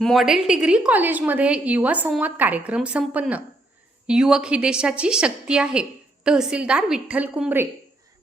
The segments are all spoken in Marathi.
मॉडेल डिग्री कॉलेजमध्ये युवा संवाद कार्यक्रम संपन्न. युवक ही देशाची शक्ती आहे तहसीलदार विठ्ठल कुंबरे.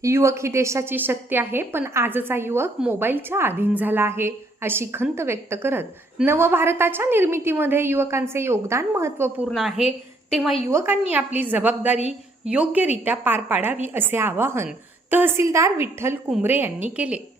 युवक ही देशाची शक्ती आहे पण आजचा युवक मोबाईलच्या अधीन झाला आहे अशी खंत व्यक्त करत नवभारताच्या निर्मितीमध्ये युवकांचे योगदान महत्त्वपूर्ण आहे तेव्हा युवकांनी आपली जबाबदारी योग्यरित्या पार पाडावी असे आवाहन तहसीलदार विठ्ठल कुंबरे यांनी केले.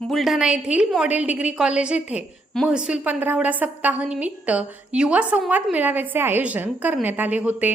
बुलढाणा येथील मॉडेल डिग्री कॉलेज येथे महसूल पंधरावडा सप्ताहानिमित्त युवा संवाद मेळाव्याचे आयोजन करण्यात आले होते.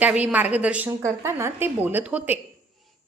त्यावेळी मार्गदर्शन करताना ते बोलत होते.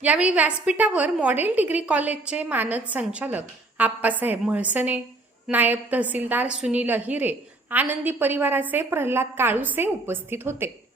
यावेळी व्यासपीठावर मॉडेल डिग्री कॉलेजचे मानद संचालक आप्पासाहेब म्हळसने नायब तहसीलदार सुनील अहिरे आनंदी परिवाराचे प्रल्हाद काळुसे उपस्थित होते.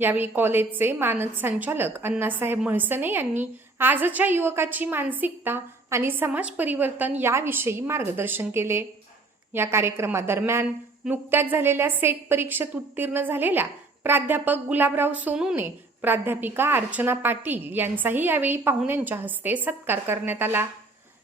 यावेळी कॉलेजचे मानद संचालक अण्णासाहेब म्हळसने यांनी आजच्या युवकाची मानसिकता आणि समाज परिवर्तन याविषयी मार्गदर्शन केले. या कार्यक्रमादरम्यान नुकत्याच झालेल्या सेट परीक्षेत उत्तीर्ण झालेल्या प्राध्यापक गुलाबराव सोनूने प्राध्यापिका अर्चना पाटील यांचाही यावेळी पाहुण्यांच्या हस्ते सत्कार करण्यात आला.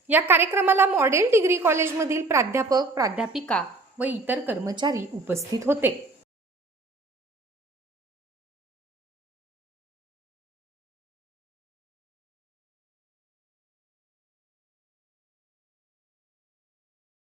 या कार्यक्रमाला मॉडेल डिग्री कॉलेजमधील प्राध्यापक प्राध्यापिका व इतर कर्मचारी उपस्थित होते.